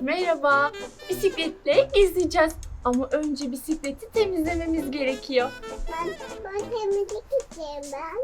Merhaba. Bisikletle gezeceğiz. Ama önce bisikleti temizlememiz gerekiyor. Ben, ben temizlik istiyorum ben.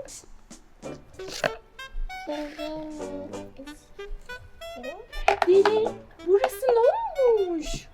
Deli, burası ne olmuş?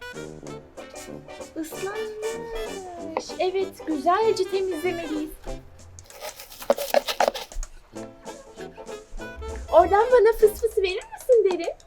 Islanmış. Evet, güzelce temizlemeliyiz. Oradan bana fıs fıs verir misin Deri?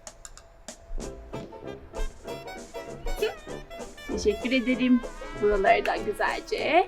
Teşekkür ederim. Buraları da güzelce.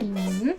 うん。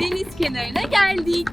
Deniz kenarına geldik.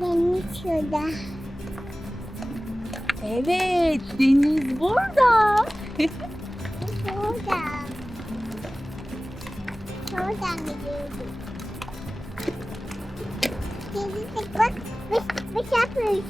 Benim şurada. Evet, deniz burada. Şurada. Şuradan gidiyoruz. Şimdi bak, bir şey yapıyoruz.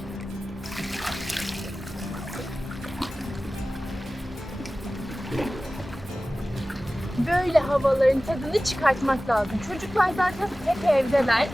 Böyle havaların tadını çıkartmak lazım. Çocuklar zaten hep evdeler.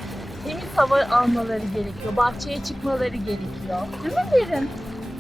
Temiz hava almaları gerekiyor. Bahçeye çıkmaları gerekiyor. Değil mi Derin?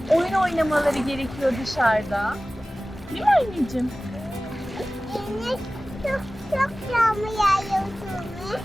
Oyun oynamaları gerekiyor dışarıda. Değil mi anneciğim? Deniz çok çok yağmur yağıyorsunuz.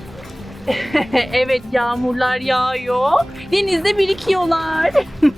evet yağmurlar yağıyor. Denizde birikiyorlar.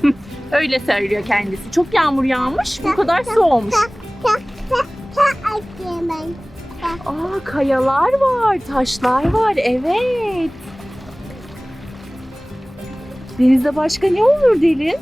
Öyle söylüyor kendisi. Çok yağmur yağmış. Bu kadar su olmuş. Ben. Tak. Aa kayalar var, taşlar var. Evet. Denizde başka ne olur derin?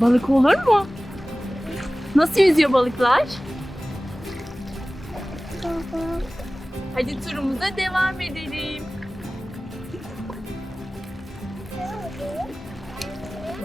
Balık olur mu? Nasıl yüzüyor balıklar? Hadi turumuza devam edelim.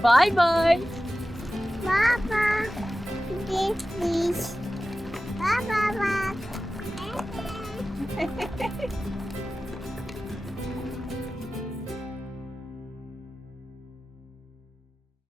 Bye bye. Baba,